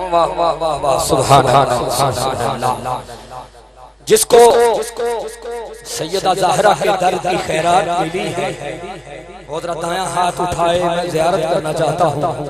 واہ واہ واہ واہ سبحان اللہ. سبحان اللہ جس کو سیدہ زہرہ کے در کی خیرات ملی ہے وہ ذرا دایاں ہاتھ اٹھائے، میں زیارت کرنا چاہتا ہوں۔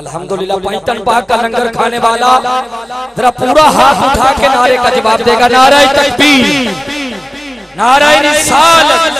الحمدللہ پینٹن پاک کا لنگر کھانے والا، ذرا پورا ہاتھ اٹھا کے نعرے کا جواب دے گا، نعرہ تکبیر۔ نعرہ رسالت،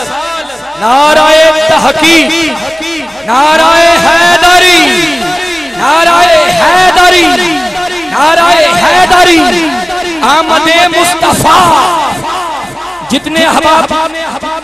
نعرہ تحقیق، نعرہ حیدری۔ نعرہ حیدری۔ نعرہ حیدری آمد مصطفیٰ۔ جتنے احباب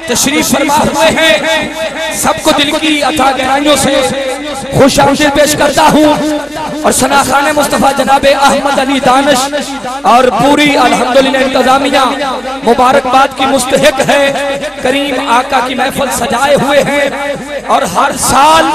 تشریف فرما ہوئے ہیں سب کو دل کی عطا گہرائیوں سے خوش آمدید پیش کرتا ہوں۔ اور ثنا خان مصطفیٰ جناب احمد علی دانش اور پوری الحمدللہ انتظامیہ مبارکباد کی مستحق ہے۔ کریم آقا کی محفل سجائے ہوئے ہیں اور ہر سال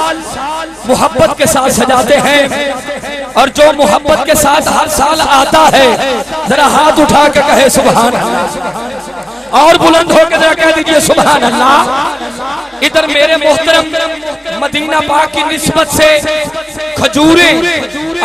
محبت کے ساتھ سجاتے ہیں۔ اور جو محبت کے ساتھ ہر سال آتا ہے، ذرا ہاتھ اٹھا کے کہے سبحان اللہ۔ اور بلند ہو کے ذرا کہہ دیجیے سبحان اللہ۔ ادھر میرے محترم مدینہ پاک کی نسبت سے کھجوریں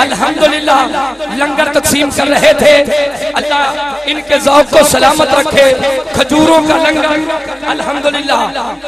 الحمدللہ، لنگر تقسیم کر رہے تھے۔ اللہ ان کے ذوق کو سلامت رکھے، کھجوروں کا لنگر۔ الحمدللہ،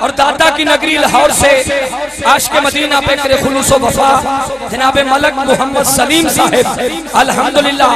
اور داتا کی نگری لاہور سے عاشق مدینہ پہ کرے خلوص و وفا۔ جناب ملک محمد سلیم صاحب، الحمدللہ،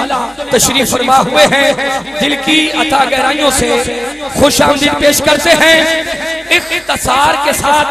تشریف فرما ہوئے ہیں۔ دل کی عطا گہرائیوں سے خوش آمدید پیش کرتے ہیں۔ اختصار کے ساتھ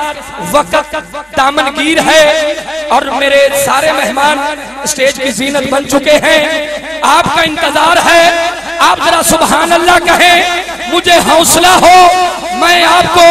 وقت دامن گیر ہے اور میرے سارے مہمان اسٹیج کی زینت بن چکے ہیں۔ آپ کا انتظار ہے۔ آپ ذرا سبحان اللہ کہیں، مجھے حوصلہ ہو۔ میں آپ کو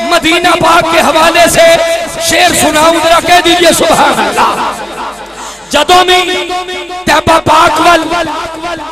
مدینہ پاک کے حوالے سے شیر سناؤں، ذرا کہہ دیجیے سبحان اللہ۔ جدوں میں تیبہ پاک وال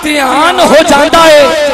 تیان ہو جاندہ ہے،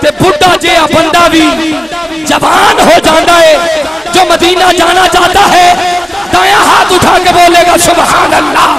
تے بڑھا جے بندہ بھی جوان ہو جاندہ ہے، جو مدینہ جانا چاہتا ہے، دایاں ہاتھ اٹھا کے بولے گا، سبحان اللہ۔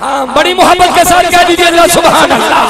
ہاں بڑی محبت کے ساتھ کہہ دیجیے گا، سبحان اللہ۔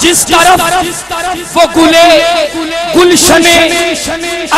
جس طرف وہ گلے، گلشن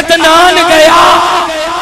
ادنان گیا،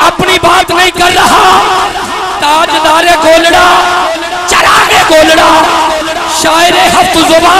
اپنی بات نہیں کر رہا، تاجدار گولڑا، چراغ گولڑا، شاعر ہفت زبا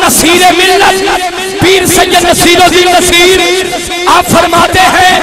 نصیر ملت پیر سید نصیر و دین نصیر، آپ فرماتے ہیں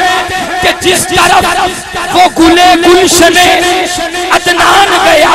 کہ جس طرف وہ گلے گلشن ادنان گیا،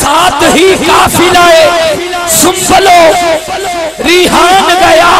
ساتھ ہی کافلہ سنبلو ریحان گیا،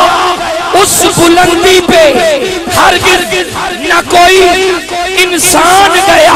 اس بلندی پہ ہرگز نہ کوئی انسان گیا۔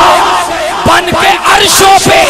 بن کے عرشوں پہ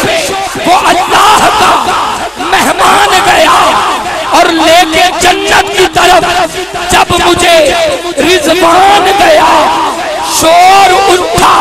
وہ اللہ کا مہمان گیا۔ رضوان گیا، شور اٹھا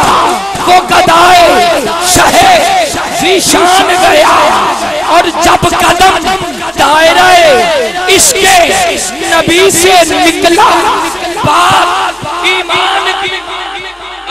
وہ گدائے، شہے زیشان گیا اور جب قدم دائرہ اس کے نبی سے نکلا، بات ایمان کی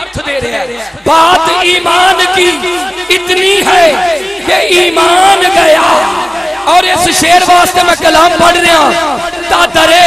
ارتھ دے رہے ہیں۔ بات ایمان کی اتنی ہے کہ ایمان گیا اور اس شیر واسطے میں کلام پڑھ رہا تادرے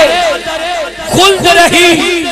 خلد رہی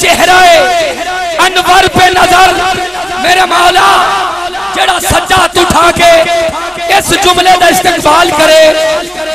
چہرہ انور پہ نظر۔ میرے مولا، جڑا سجاد اٹھا کے اس جملے دا استقبال کرے،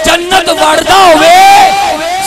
جنت وردہ ہوئے،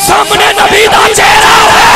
سامنے نبی دا چہرہ ہوئے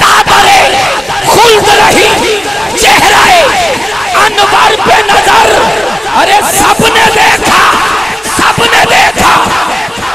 تابرے خلد رہی، چہرہ انور پہ نظر۔ ارے سب نے دیکھا، سب نے دیکھا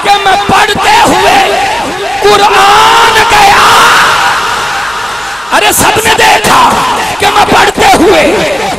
کہ میں پڑھتے ہوئے قرآن ارے سب نے دیکھا کہ میں پڑھتے ہوئے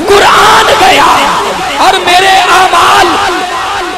قرآن گیا اور میرے آمال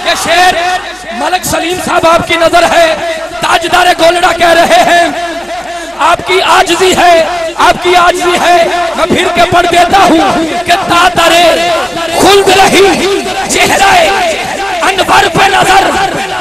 یہ شیر ملک سلیم صاحب آپ کی نظر ہے، تاجدار گولڑا کہہ رہے ہیں۔ آپ کی آجزی ہے، آپ کی آجزی ہے۔ میں پھر کے پڑھ دیتا ہوں کہ تاترے خلد رہی، چہرہ انور پہ نظر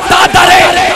تاترے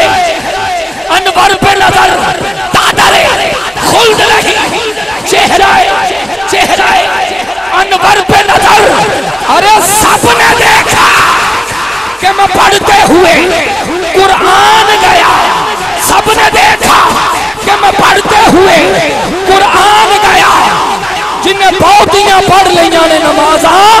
جن بہتیاں پڑھ لیاں نے نمازاں،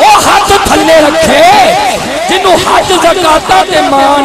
وہ ہاتھ تھلے رکھے۔ جنہوں ہاتھ زکاتہ تے ماں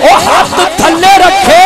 وہ ہاتھ تھلے رکھے۔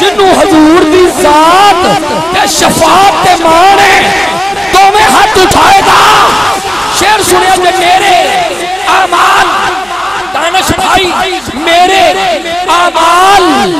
جنہوں حضور دی ذات تے شفاعت تے ماں تو میں ہاتھ اٹھائے گا۔ شیر سنیا جو میرے آمال، دانش بھائی میرے آمال،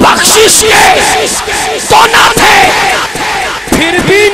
بخشش کے، تو نہ تھے۔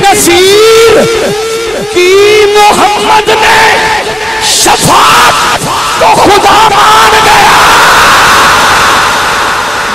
نصیر کی محمد نے شفاعت تو خدا مان گیا۔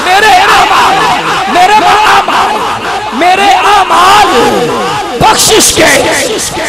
میرے اعمال میرے اعمال میرے اعمال بخشش کے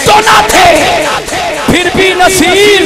تو نہ تھے۔ پھر بھی نصیر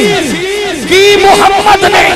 کی محمد نے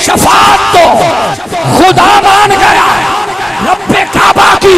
شفاعت تو خدا مان گیا۔ رب کعبہ کی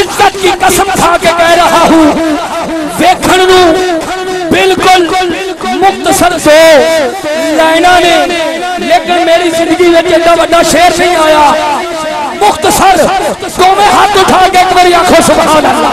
عزت کی قسم کھا کے کہہ رہا ہوں۔ ویکھن نو بالکل مختصر دو لائنا نے، لیکن میری زندگی میں ایڈا بڑا شیر نہیں آیا۔ مختصر تو میں ہاتھ اٹھا کے ایک بار آنکھوں سبحان اللہ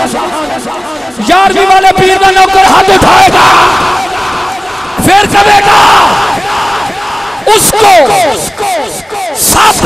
یارویں والے پیر کا نوکر ہاتھ اٹھائے گا۔ پھر کبے گا، اس کو سب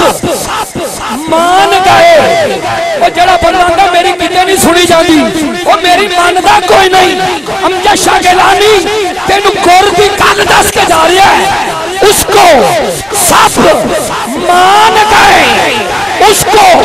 مان گئے۔ وہ جڑا بندہ میری کتے نہیں سنی جاتی وہ میری ماندا کوئی نہیں۔ ہم جشا گلانی تینوں گور دی گل دس کے جا رہا ہے۔ اس کو سب مان گئے۔ اس کو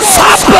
سب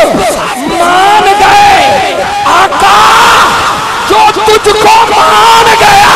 مان گئے۔ آقا، جو تجھ کو مان گیا،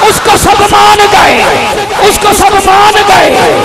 اس کو سب مان گئے۔ اس کو سب مان گئے۔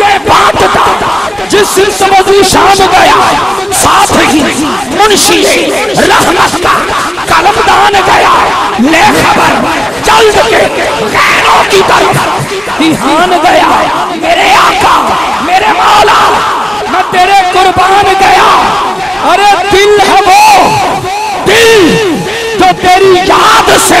سے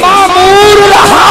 معمور رہا۔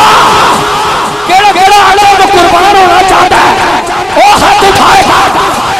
کیڑا کیڑا آنے کو قربان ہونا چاہتا ہے وہ ہاتھ اٹھائے۔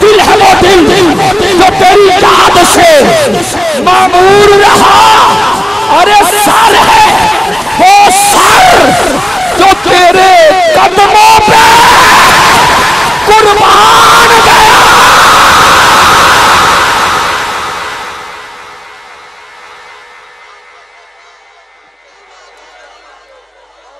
دل ہے وہ دل، جو تیری یاد سے معمور رہا۔ ارے سر ہے وہ سر جو تیرے قدموں پہ قربان گیا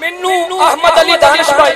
منو احمد علی دانش بھائی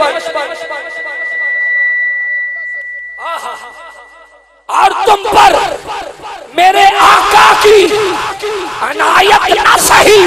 اور تم پر میرے آقا کی عنایت نہ سہی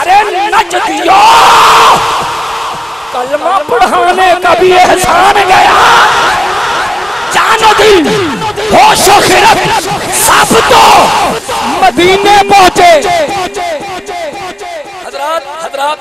ارے نجدیو کلمہ پڑھانے کا بھی احسان گیا۔ جان و دل ہوش و خرد۔ سب تو مدینے پہنچے۔ حضرات حضرات،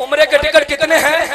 عمرے کے ٹکٹ کتنے ہیں؟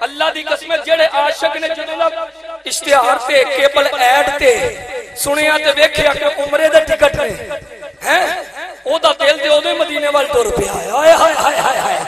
اللہ دی قسم جڑے عاشق نے جدوں اشتہار تے، کیبل ایڈ تے سنیا تے ویکھیا کہ عمرے دے ٹکٹ نے، ہیں؟ او دا دل تے اودے مدینے وال ٹر پیا۔ ہائے ہائے ہائے ہائے ہائے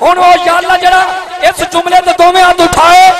ہن او یا اللہ جڑا اس جملے تے دوویں ہاتھ اٹھائے،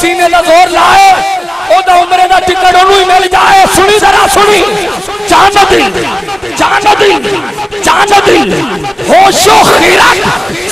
سینے دا زور لائے، او دا عمرے دا ٹکٹ اونوں ہی مل جائے۔ سنی ذرا، سنی۔ جان دل جان دل جان دل۔ ہوش و خیرت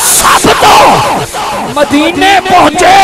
سب تو مدینے پہنچے،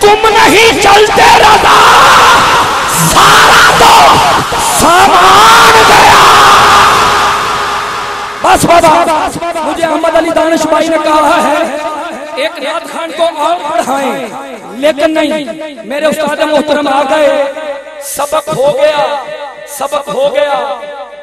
تم نہیں چلتے رضا۔ سارا تو سامان گیا۔ بس بابا، مجھے احمد علی دانش بھائی نے کہا ہے ایک نعت خان کو اور پڑھائیں۔ لیکن نہیں، میرے استاد محترم آ گئے۔ سبق ہو گیا، سبق ہو گیا۔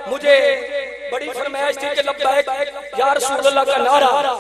مجھے بڑی فرمائش تھی کہ لبیک یا رسول اللہ کا نعرہ،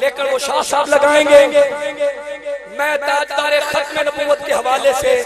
لیکن وہ شاہ صاحب لگائیں گے۔ میں تاجدار ختم نبوت کے حوالے سے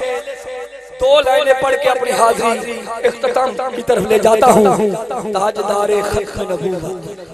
دو لائنیں پڑھ کے اپنی حاضری اختتام کی طرف لے جاتا ہوں۔ تاجدار ختم نبوت۔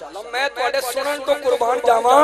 ماشاءاللہ میں تواڈے سنن تو قربان جاواں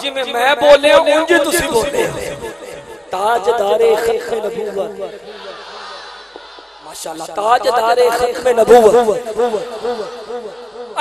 جویں میں بولیا اونج تسی تاجدار نبوت۔ ماشاءاللہ تاجدار ختم نبوت۔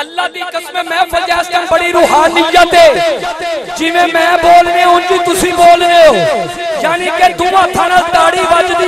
اللہ دی قسم جیسے بڑی روحانیت ہے۔ جویں میں بول رہے ہوں جی تسی بول رہے ہو۔ یعنی کہ تھانا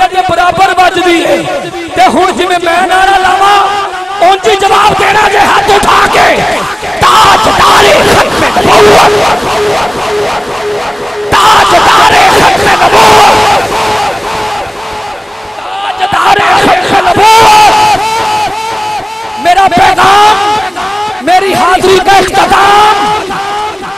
ہے تے برابر بج دی ہے۔ تے ہن جویں میں نعرہ لاواں اونچی جواب دینا جے ہاتھ اٹھا کے۔ تاج دارے ختم نبوت۔ تاج دارے ختم نبوت۔ تاج دارے ختم نبوت۔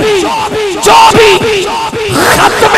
بھی جو بھی ختم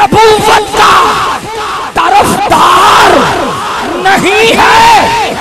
نبوت کا طرفدار نہیں ہے۔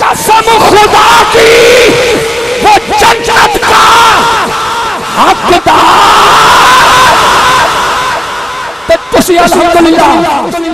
قسم خدا کی، وہ جنت کا حقدار۔ تسی الحمدللہ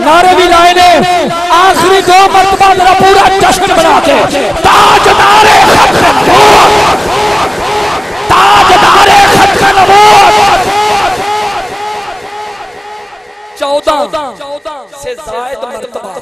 نعرے بھی لائے نے، آخری دو مرتبہ میرا پورا جشن بنا کے تاجدار ختم نبوت تاجدار ختم نبوت چودہ سے زائد مرتبہ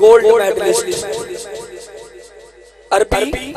گولڈ میڈلسٹ عربی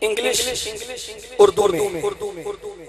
انگلش اردو میں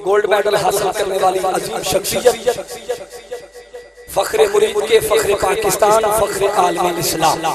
گولڈ میڈل حاصل کرنے والی عظیم شخصیت فخر مرید کے فخر پاکستان فخر عالم الاسلام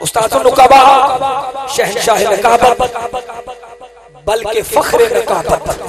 استاد النقبہ شہنشاہ نقابت بلکہ فخر نقابت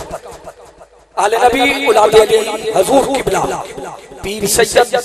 آل نبی اولاد علی حضور قبلہ۔ پیر سید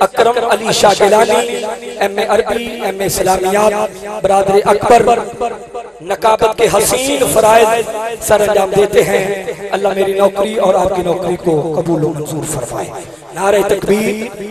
اکرم علی شاہ گلانی ایم اے عربی، ایم اے اسلامیات، برادر اکبر، نقابت کے حسین فرائض سر انجام دیتے ہیں۔ اللہ میری نوکری اور آپ کی نوکری کو قبول و منظور فرمائے۔ نعرہ تکبیر،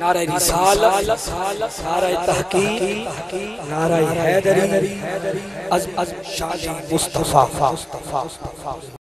نعرہ رسالت، نعرہ تحقیق، نعرہ حیدری، عزم شان جی مصطفیٰ۔